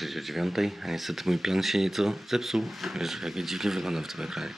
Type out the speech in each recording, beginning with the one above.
Ruszyć o dziewiątej, a niestety mój plan się nieco zepsuł. Wiesz, jak ja dziwnie wyglądam w tym ekranie.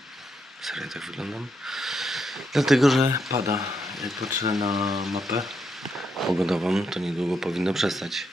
Serio tak wyglądam? Dlatego, że pada. Jak patrzę na mapę pogodową, to niedługo powinno przestać.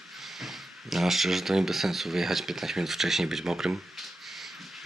No, a szczerze to nie bez sensu wyjechać 15 minut wcześniej, być mokrym,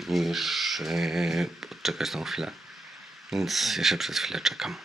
niż yy, odczekać tą chwilę. Więc jeszcze przez chwilę czekam.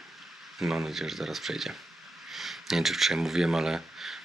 Mam nadzieję, że zaraz przejdzie. Nie wiem, czy wczoraj mówiłem, ale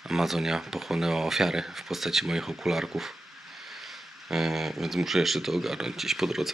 Amazonia pochłonęła ofiary w postaci moich okularków. Yy, więc muszę jeszcze to ogarnąć gdzieś po drodze.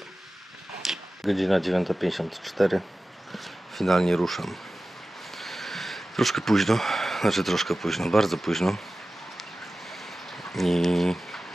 Godzina 9.54. Finalnie ruszam. Troszkę późno, znaczy troszkę późno, bardzo późno. I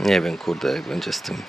nie wiem, kurde, jak będzie z tym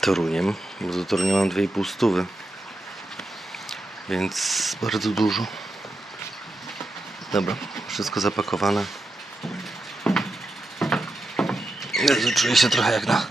Toruniem, bo do Torunia mam 2,5 stówy. Więc bardzo dużo. Dobra, wszystko zapakowane. Jezu, czuję się trochę jak na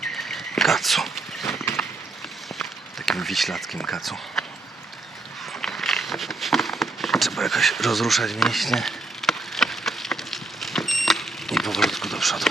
kacu. Takim wiślackim kacu. Trzeba jakoś rozruszać mięśnie. I powolutku do przodu.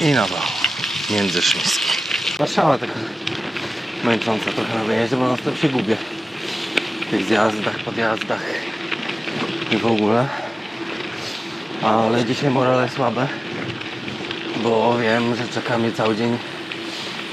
I na bał. Między szmiski. Warszawa taka męcząca trochę na wyjeździe, bo na się gubię. Tych zjazdach, podjazdach i w ogóle. Ale dzisiaj morale słabe, bo wiem, że czeka mnie cały dzień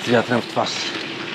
z wiatrem w twarz.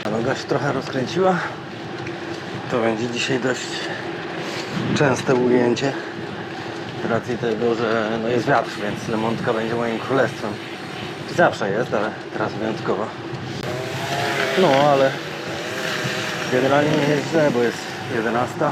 A noga się trochę rozkręciła. To będzie dzisiaj dość częste ujęcie. Z racji tego, że no jest wiatr, więc Lemontka będzie moim królestwem. Zawsze jest, ale teraz wyjątkowo. No, ale generalnie nie jest źle, bo jest 11.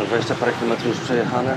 a 20 parę kilometrów już przejechane.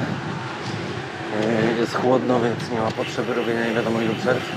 Yy, Jest chłodno, więc nie ma potrzeby robienia nie wiadomo ilu przerw.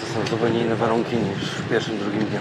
To są zupełnie inne warunki niż w pierwszym, drugim dniu.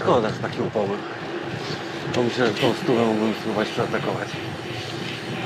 Szkoda, że taki upał był. Bo myślę, że tą stówę mógłbym spróbować przeatakować.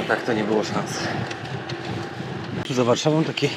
A tak to nie było szans. Tu za Warszawą taki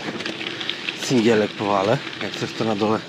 singielek po wale. Jak coś to na dole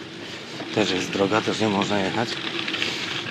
też jest droga, też nie można jechać.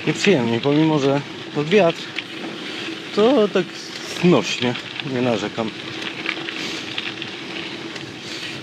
I przyjemnie, pomimo że pod wiatr, to tak znośnie, nie narzekam.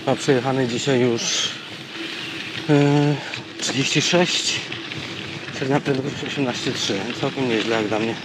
A przejechany dzisiaj już yy, 36, średnia prędkość 18,3, całkiem nieźle jak dla mnie.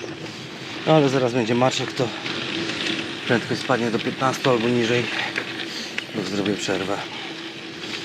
No ale zaraz będzie Maciek, to prędkość spadnie do 15 albo niżej, lub zrobię przerwę.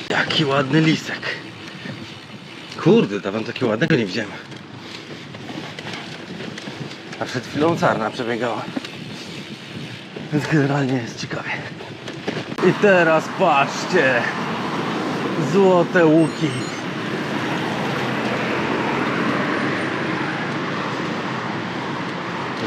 Jaki ładny lisek. Kurde, dawno takiego ładnego nie widziałem. A przed chwilą sarna przebiegała. Więc generalnie jest ciekawie. I teraz patrzcie. Złote łuki.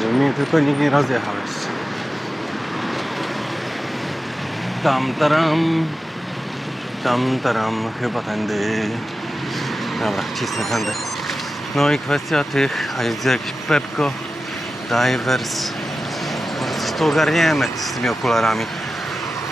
Żeby mnie tylko nikt nie rozjechał jeszcze. Tam taram. Tam taram. Chyba tędy. Dobra, cisnę tędy. No i kwestia tych, a jest jakiś Pepko, Divers. Może coś tu ogarniemy z tymi okularami.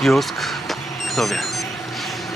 Jusk, kto wie.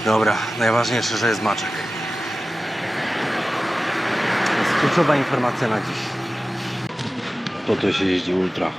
Dobra, najważniejsze, że jest maczek. To jest kluczowa informacja na dziś. Po to się jeździ ultra.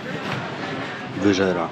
Wyżera.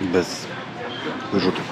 Bez wyrzutów.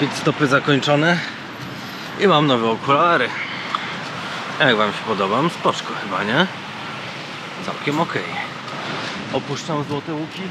Pit stopy zakończone. I mam nowe okulary. Jak Wam się podobam? Spoczko chyba, nie? Całkiem ok. Opuszczam Złote Łuki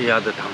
i jadę tam.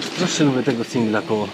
Strasznie lubię tego singla koło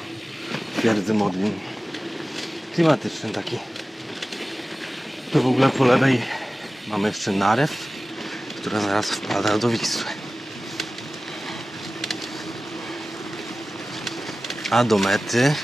twierdzy Modlin. Klimatyczny taki. Tu w ogóle po lewej mamy jeszcze Narew, która zaraz wpada do Wisły. A do mety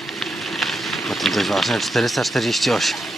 bo to dość ważne, 448.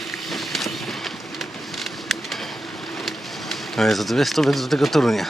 No jest o 200 do tego Torunia.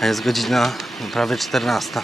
A jest godzina prawie 14.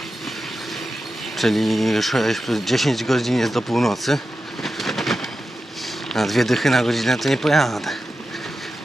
Czyli 6 plus 10 godzin jest do północy. Na dwie dychy na godzinę to nie pojadę.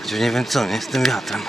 Chociaż nie wiem co, nie z tym wiatrem.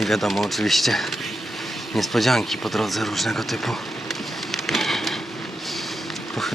I wiadomo oczywiście niespodzianki po drodze różnego typu.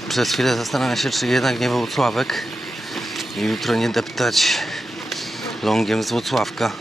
Przez chwilę zastanawiam się, czy jednak nie Włocławek i jutro nie deptać longiem z Włocławka.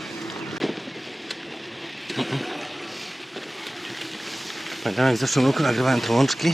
Pamiętam jak w zeszłym roku nagrywałem te łączki,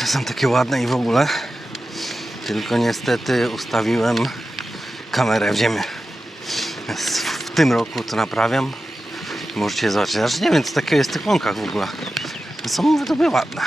że są takie ładne i w ogóle. Tylko niestety ustawiłem kamerę w ziemię. Więc w tym roku to naprawiam. Możecie zobaczyć. Znaczy nie wiem co takiego jest w tych łąkach w ogóle. Są wydoby ładne.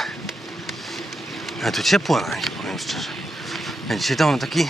Ale tu ciepło na nich, powiem szczerze. Ja dzisiaj to mam taki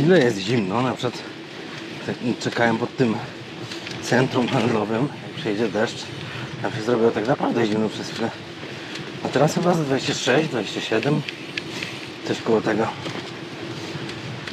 Chwilę jest zimno, na przykład czekałem pod tym centrum handlowym, jak przejdzie deszcz. Tam się zrobiło tak naprawdę zimno przez chwilę. A teraz chyba za 26, 27. Coś koło tego.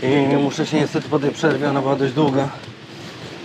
I muszę się niestety po tej przerwie, ona była dość długa.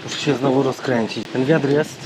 Muszę się znowu rozkręcić. Ten wiatr jest.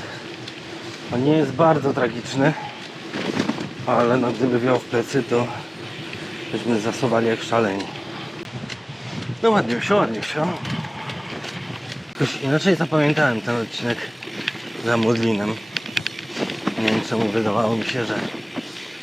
On nie jest bardzo tragiczny. Ale no gdyby wiał w plecy, to byśmy zasuwali jak szaleni. No ładnie się, ładnie się. Jakoś inaczej zapamiętałem ten odcinek za Modlinem. Nie wiem czemu wydawało mi się, że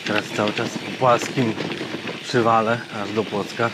teraz cały czas po płaskim przywale aż do Płocka.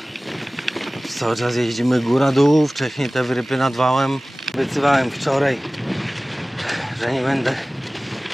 Cały czas jeździmy góra-dół, wcześniej te wyrypy nad wałem. Obiecywałem wczoraj, że nie będę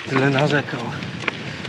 tyle narzekał.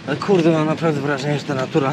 Ale kurde, mam naprawdę wrażenie, że ta natura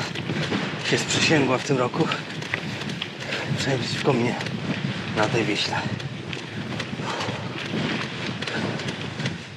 się sprzysięgła w tym roku. Przeciwko mnie na tej Wiśle.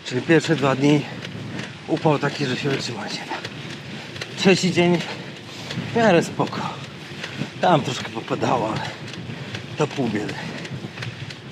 Czyli pierwsze dwa dni upał taki, że się da. Trzeci dzień w miarę spoko. Tam troszkę popadało, ale to pół biedy.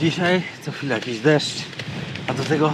Dzisiaj co chwilę jakiś deszcz, a do tego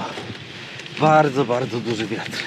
bardzo, bardzo duży wiatr.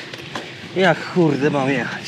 Jak kurde mam jechać?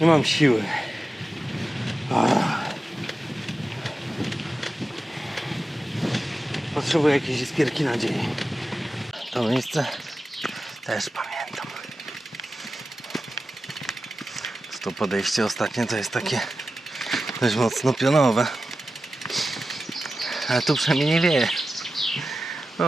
Nie mam siły. Potrzebuję jakiejś iskierki nadziei. To miejsce też pamiętam. To podejście ostatnie to jest takie dość mocno pionowe. Ale tu przynajmniej nie wieje. O.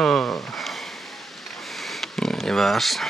No, nieważne.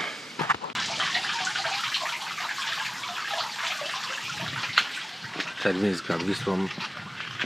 Czerwińska Wisłą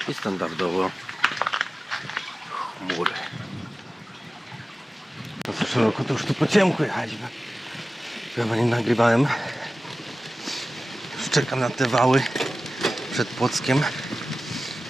i standardowo chmury. W roku to już tu po ciemku jechaliśmy. Chyba nie nagrywałem. Już czekam na te wały przed Płockiem.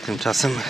Tymczasem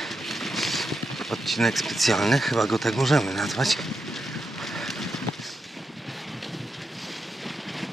odcinek specjalny, chyba go tak możemy nazwać.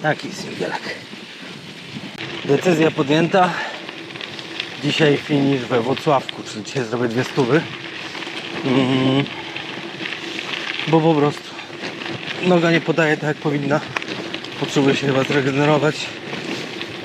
Taki singielek. Decyzja podjęta. Dzisiaj finisz we Włocławku, czyli dzisiaj zrobię dwie stówy. Mm, bo po prostu noga nie podaje tak jak powinna. Potrzebuję się chyba zregenerować.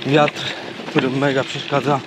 Wiatr, który mega przeszkadza.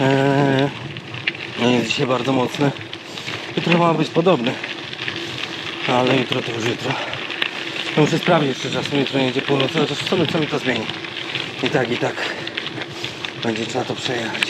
Eee, no jest dzisiaj bardzo mocny. Jutro ma być podobny. Ale jutro to już jutro. Ja muszę sprawdzić jeszcze czasem jutro nie będzie północy, chociaż w sumie co mi to zmieni. I tak, i tak. Będzie trzeba to przejechać.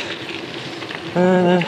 Eee,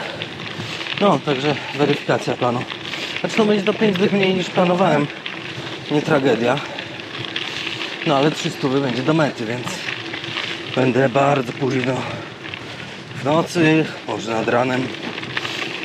no, także weryfikacja planu. Znaczy to będzie do 5 dych mniej niż planowałem. Nie tragedia. No ale 300 będzie do mety, więc będę bardzo późno w nocy, może nad ranem.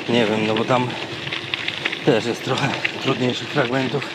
Nie wiem, no bo tam też jest trochę trudniejszych fragmentów.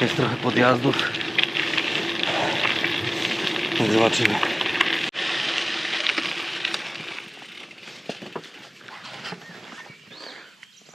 Jest trochę podjazdów. Więc zobaczymy.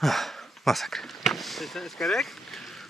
Ach, Masakra.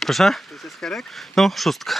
Proszę? To jest eskerek? No, szóstka.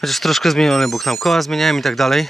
Chociaż troszkę zmieniony Bóg tam koła zmieniałem i tak dalej.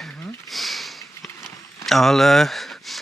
Ale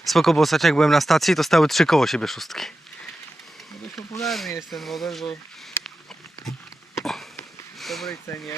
spoko, bo ostatnio jak byłem na stacji, to stały trzy koło siebie szóstki. No dość popularny jest ten model, bo w dobrej cenie.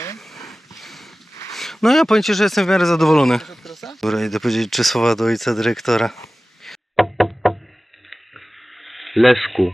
No ja powiem Ci, że jestem w miarę zadowolony. Dobra, idę powiedzieć trzy słowa do ojca dyrektora. Leszku,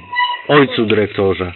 ojcu dyrektorze,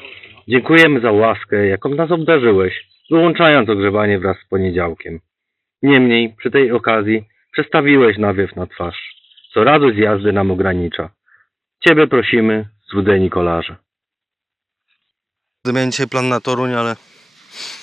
dziękujemy za łaskę, jaką nas obdarzyłeś, wyłączając ogrzewanie wraz z poniedziałkiem. Niemniej, przy tej okazji, przestawiłeś nawiew na twarz, co radość z jazdy nam ogranicza. Ciebie prosimy, złudzeni kolarze. Miałem dzisiaj plan na Toruń, ale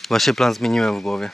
właśnie plan zmieniłem w głowie.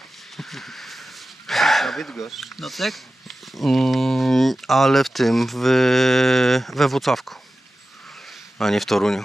Na Bydgoszcz. Nocek? Mm, ale w tym, w, we Włocławku, a nie w Toruniu.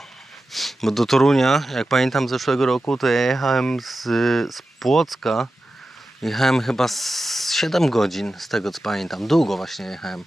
Bo do Torunia, jak pamiętam zeszłego roku, to ja jechałem z, z Płocka Jechałem chyba z 7 godzin, z tego co pamiętam. Długo właśnie jechałem.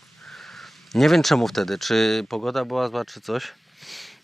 Nie wiem czemu wtedy, czy pogoda była zła, czy coś.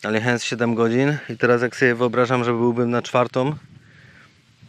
Ale jechałem z 7 godzin i teraz jak sobie wyobrażam, że byłbym na czwartą,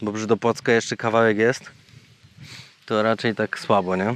bo już do Płocka jeszcze kawałek jest, to raczej tak słabo, nie?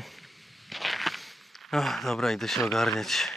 Dobra, idę się ogarniać.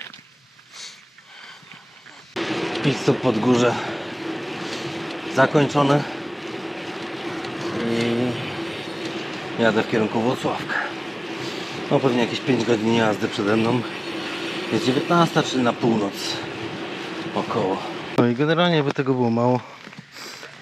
Stop pod górze zakończony i jadę w kierunku Włocławka. No pewnie jakieś 5 godzin jazdy przede mną. Jest 19, czyli na północ około. No i generalnie by tego było mało.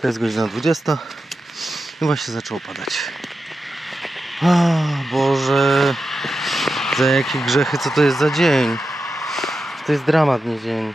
To jest godzina 20 i właśnie zaczęło padać. A, Boże, za jakie grzechy, co to jest za dzień? To jest dramat, nie dzień.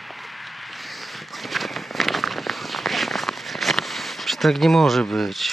Tak nie może być?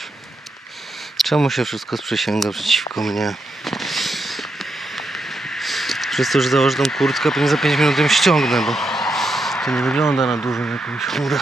Czemu się wszystko sprzysięga przeciwko mnie? Przez to, że założę tą kurtkę, pewnie za 5 minut ją ściągnę, bo to nie wygląda na dużą jakąś chmurę.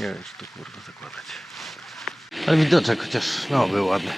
Nie wiem, czy to kurwa zakładać. Ale widoczek chociaż, no, był ładny.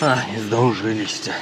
A, nie zdążyliście.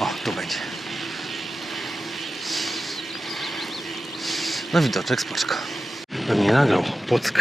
O, tu będzie. No widoczek, spoczko. Pewnie nagrał Płock.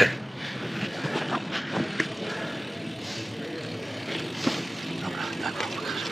Dobra, tak wam pokażę.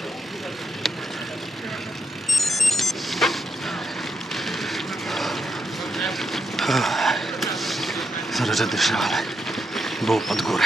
Sorry, że dyszę, ale było pod górę.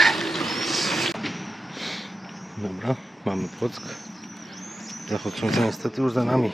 Dobra, mamy Płock. Zachód słońca niestety już za nami.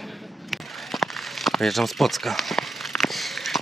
Wyjeżdżam z Płocka.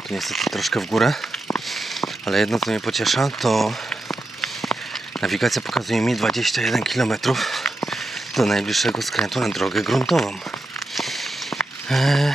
Tu niestety troszkę w górę. Ale jedno co mnie pociesza to nawigacja pokazuje mi 21 km do najbliższego skrętu na drogę gruntową. Eee,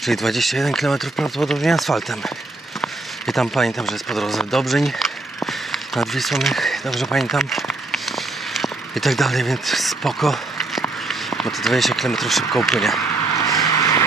czyli 21 km prawdopodobnie asfaltem. I tam pamiętam, że jest po drodze Dobrzyń nad Wisłą, dobrze pamiętam. I tak dalej, więc spoko. Bo te 20 km szybko upłynie.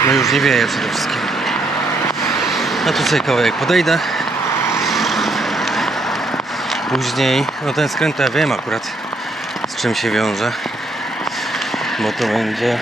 No już nie wieje przede wszystkim. A tu sobie kawałek podejdę. Później, no ten skręt to ja wiem akurat z czym się wiąże. Bo to będzie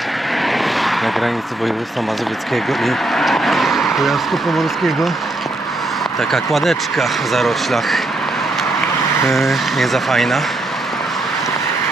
na granicy województwa mazowieckiego i kujawsko-pomorskiego. Taka kładeczka w zaroślach. Yy, nie za fajna.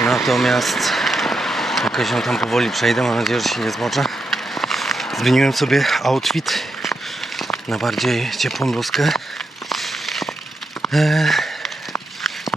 Natomiast jakoś ją tam powoli przejdę. Mam nadzieję, że się nie zmoczę. Zmieniłem sobie outfit na bardziej ciepłą bluzkę. Eee,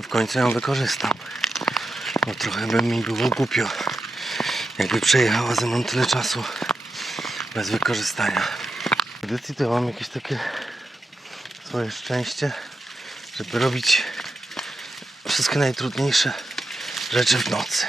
w końcu ją wykorzystam. Bo trochę by mi było głupio, jakby przejechała ze mną tyle czasu bez wykorzystania. W edycji to mam jakieś takie swoje szczęście, żeby robić wszystkie najtrudniejsze rzeczy w nocy.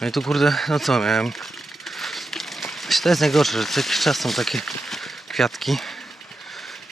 No i tu kurde, no co miałem? To jest najgorsze, że co jakiś czas są takie kwiatki.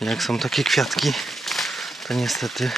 I jak są takie kwiatki, to niestety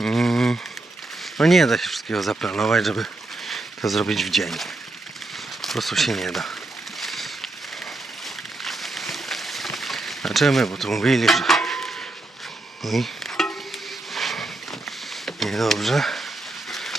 mm, no nie da się wszystkiego zaplanować, żeby to zrobić w dzień. Po prostu się nie da. Znaczymy, bo tu mówili, że Oj. Niedobrze.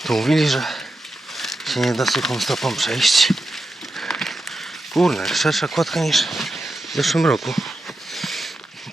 Tu mówili, że się nie da suchą stopą przejść. Kurde, szersza kładka niż w zeszłym roku.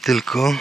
Tylko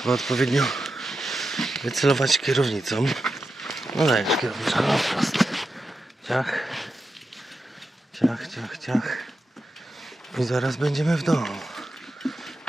trzeba odpowiednio wycelować kierownicą. No dajesz kierownicą na wprost. Ciach. Ciach, ciach, ciach. I zaraz będziemy w domu.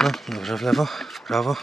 No, dobrze, w lewo, w prawo,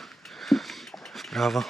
w prawo,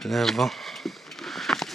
w lewo.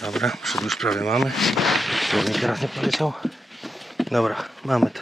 Dobra, przód już prawie mamy. Słownik teraz nie poleciał. Dobra, mamy to.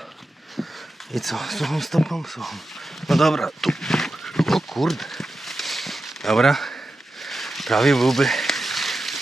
I co? Słucham stopą? Słucham. No dobra, tu. O kurde. Dobra. Prawie byłby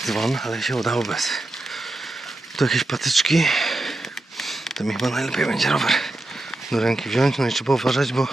dzwon, ale się udało bez. Tu jakieś patyczki. To mi chyba najlepiej będzie rower do ręki wziąć. No i trzeba uważać, bo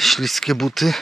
śliskie buty.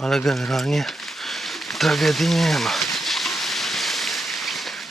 Ale generalnie tragedii nie ma.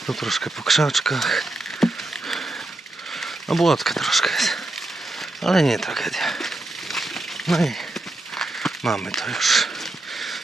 Tu troszkę po krzaczkach. No błotka troszkę jest. Ale nie tragedia. No i mamy to już.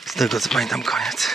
Z tego co pamiętam koniec.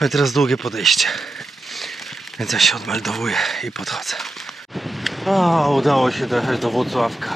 No i teraz długie podejście. Więc ja się odmeldowuję i podchodzę. A, udało się dojechać do Włocławka.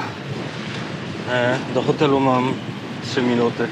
E, do hotelu mam 3 minuty.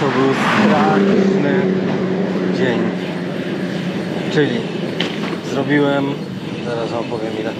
To był straszny dzień. Czyli zrobiłem, zaraz wam powiem ile,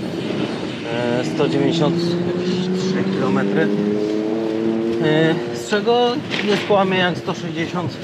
e, 193 km. E, z czego nie skłamię jak 160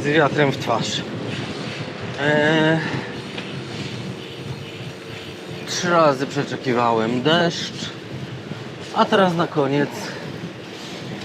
z wiatrem w twarz. Trzy razy przeczekiwałem deszcz, a teraz na koniec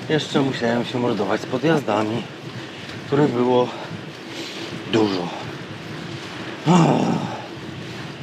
jeszcze musiałem się mordować z podjazdami, które było dużo.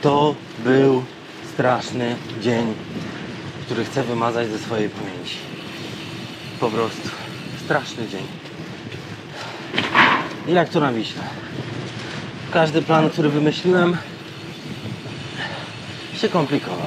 To był straszny dzień, który chcę wymazać ze swojej pamięci. Po prostu straszny dzień. Jak to na Wiśle. Każdy plan, który wymyśliłem, się komplikował.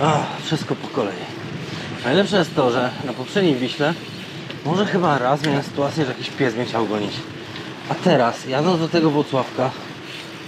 A, wszystko po kolei. Najlepsze jest to, że na poprzedniej Wiśle może chyba raz miałem sytuację, że jakiś pies mnie chciał gonić. A teraz, jadąc do tego Włocławka,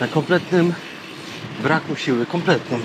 na kompletnym braku siły, kompletnym.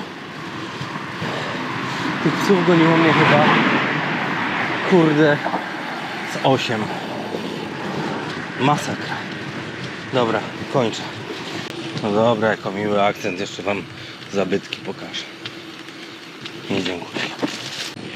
Tych psów goniło mnie chyba, kurde, z 8. Masakra. Dobra, kończę. No dobra, jako miły akcent, jeszcze wam zabytki pokażę. Nie dziękuję.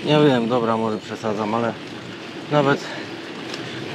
Nie wiem, dobra, może przesadzam, ale nawet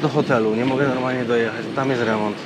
do hotelu nie mogę normalnie dojechać, tam jest remont.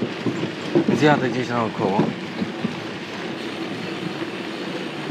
Więc jadę gdzieś naokoło.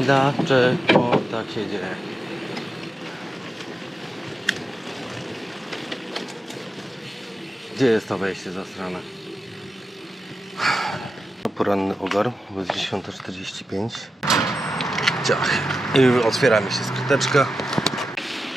Dlaczego tak się dzieje? Gdzie jest to wejście za stronę? Poranny ogar, bo jest 10.45. Ciach. I otwiera mi się skryteczka.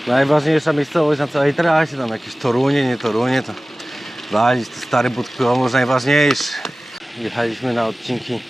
Najważniejsza miejscowość na całej trasie, tam jakieś Torunie, nie Torunie, to walić, to stary budkowo najważniejszy. Jechaliśmy na odcinki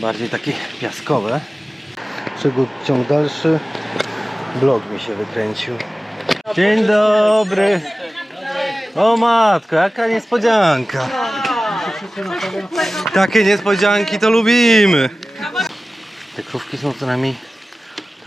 bardziej takie piaskowe. Przygód ciąg dalszy. Blog mi się wykręcił. Dzień dobry. O matko, jaka niespodzianka. Takie niespodzianki to lubimy. Te krówki są co najmniej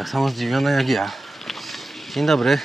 tak samo zdziwione jak ja. Dzień dobry.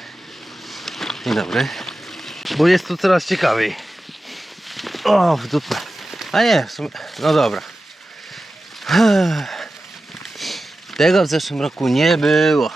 Dzień dobry. Bo jest tu coraz ciekawiej. O, w dupę. A nie, w sumie, no dobra. Tego w zeszłym roku nie było.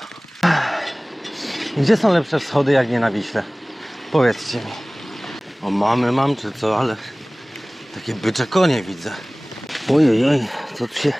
Gdzie są lepsze wschody jak nie na Wiśle? Powiedzcie mi. O mamy mam czy co, ale takie bycze konie widzę. Ojej, oj, co tu się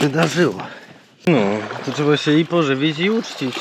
wydarzyło? No, to trzeba się i pożywić i uczcić.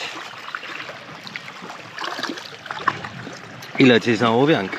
I lecieć na łowiankę.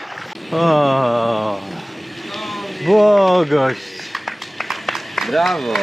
O, błogość. Brawo!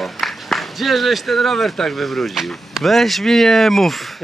Gdzie żeś ten rower tak wywrócił? Weź mi nie mów.